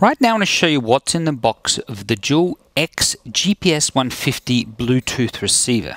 Right now I want to show you what's in the box of the Dual X GPS 150 Bluetooth receiver.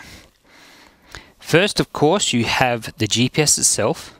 First of course you have the GPS itself,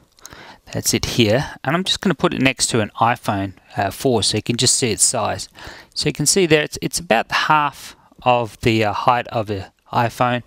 that's it here, and I'm just going to put it next to an iPhone uh, 4 so you can just see its size. So you can see there it's, it's about half of the uh, height of an iPhone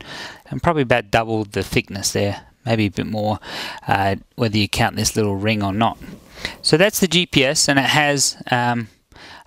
and probably about double the thickness there, maybe a bit more uh, whether you count this little ring or not. So that's the GPS and it has um,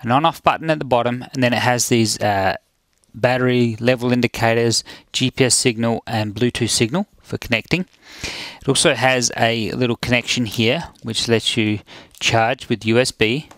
an on-off button at the bottom, and then it has these uh, battery level indicators, GPS signal, and Bluetooth signal for connecting. It also has a little connection here, which lets you charge with USB,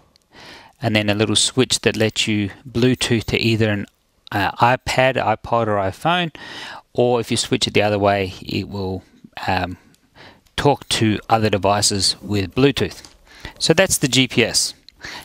and then a little switch that lets you Bluetooth to either an uh, iPad, iPod, or iPhone, or if you switch it the other way, it will um, talk to other devices with Bluetooth. So that's the GPS.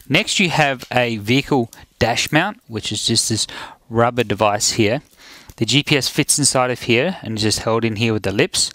Next you have a vehicle dash mount which is just this rubber device here. The GPS fits inside of here and is just held in here with the lips.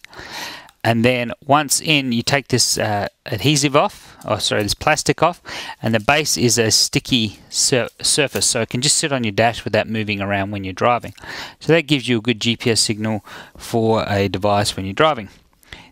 And then once in you take this uh, adhesive off. Or oh, sorry this plastic off. And the base is a sticky sur surface so it can just sit on your dash without moving around when you're driving. So that gives you a good GPS signal for a device when you're driving.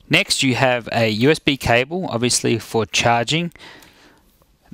Next you have a USB cable obviously for charging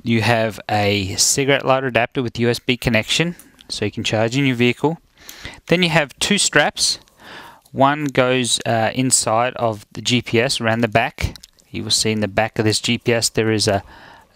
you have a cigarette lighter adapter with USB connection so you can charge in your vehicle. Then you have two straps. One goes uh, inside of the GPS around the back. You will see in the back of this GPS there is a,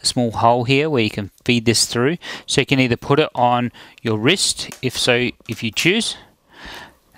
small hole here where you can feed this through. So you can either put it on your wrist if so if you choose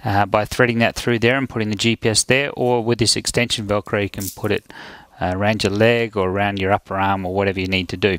uh, by threading that through there and putting the GPS there or with this extension velcro you can put it uh, around your leg or around your upper arm or whatever you need to do.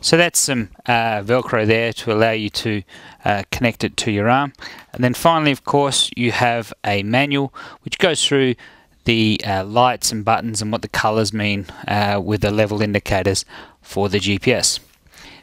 So that's some uh, Velcro there to allow you to uh, connect it to your arm. And then finally, of course, you have a manual which goes through the uh, lights and buttons and what the colors mean uh, with the level indicators for the GPS.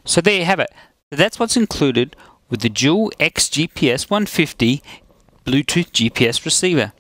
So there you have it. That's what's included with the Dual X GPS 150 Bluetooth GPS receiver.